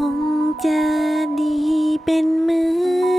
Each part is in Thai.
คงจะดีเป็นเหมื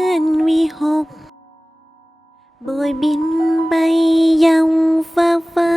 อนวีหกโบยบินไปยังฟ้าฟ้า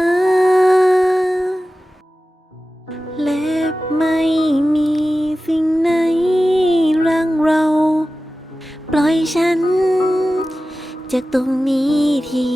และไม่มีสิ่งไหนรังเรา ปล่อยฉัน จากตรงนี้ที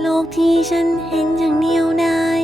โลกที่ฉันเห็นอย่างเดียวนาย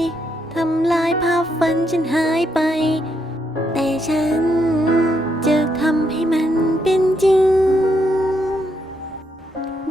ทำลายภาพฝันฉันหายไป ฉัน จะทำให้มันเป็นจริง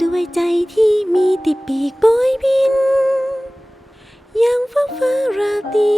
ด้วยใจที่มีติดปีกโบยบิน ยังฟ้าฟ้าราตรี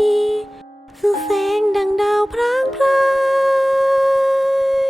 สู่แสงดังดาวพร่างพรา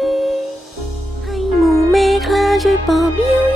ยให้หมู่เมฆลาช่วยปอบยียว